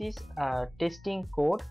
is a testing code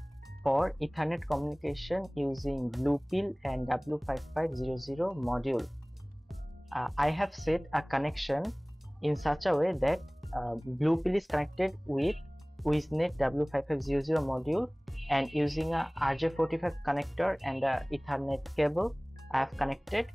for Ethernet communication using Bluepill and W5500 module. Uh, I have set a connection in such a way that uh, Bluepill is connected with WIZnet W5500 module and using a RJ45 connector and a Ethernet cable I have connected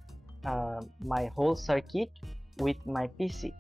uh, my whole circuit with my PC.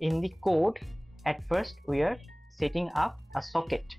In the code at first we are setting up a socket.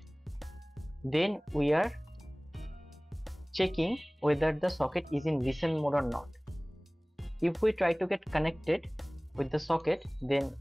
Then we are checking whether the socket is in listen mode or not. If we try to get connected with the socket then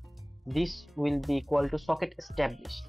this will be equal to socket established.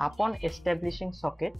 Upon establishing socket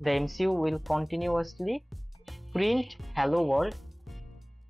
the MCU will continuously print hello world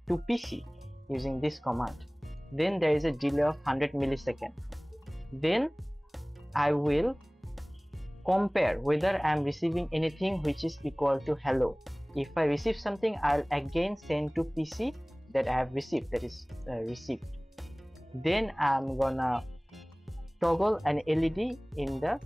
to PC using this command. Then there is a delay of 100 milliseconds. Then I will compare whether I am receiving anything which is equal to hello. If I receive something I'll again send to PC that I have received that is uh, received. Then I'm gonna toggle an LED in the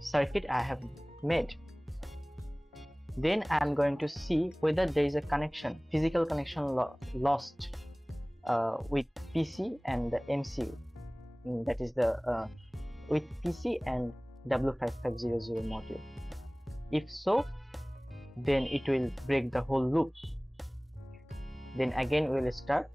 circuit I have made. Then I'm going to see whether there is a connection physical connection lo lost uh, with PC and the MCU mm, that is the uh, with PC and W5500 module. If so, then it will break the whole loop. Then again we will start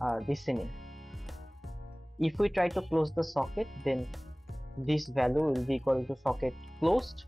uh, listening. If we try to close the socket, then this value will be equal to socket closed.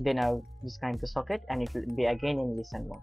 Then I'll disconnect the socket and it will be again in listen mode.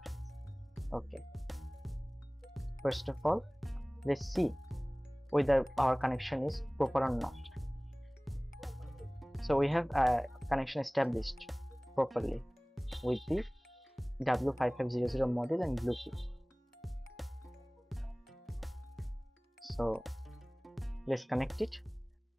Okay. First of all, let's see whether our connection is proper or not so we have a connection established properly with the W5500 module and Bluepill. So let's connect it.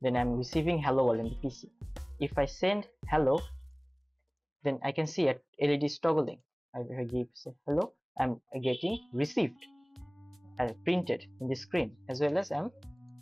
Then I'm receiving hello world in the PC if I send hello then I can see a LED is toggling. I give say hello I'm getting received uh, printed in the screen as well as I'm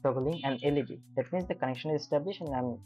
toggling an LED that means the connection is established and I'm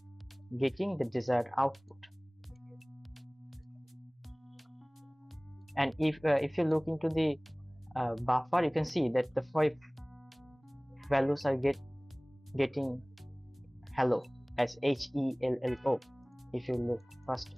getting the desired output. And if uh, if you look into the uh, buffer you can see that the five values are get getting hello as h e l l o. If you look first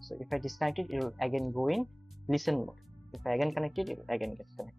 so if i disconnect it it will again go in listen mode. If i again connect it it will again get connected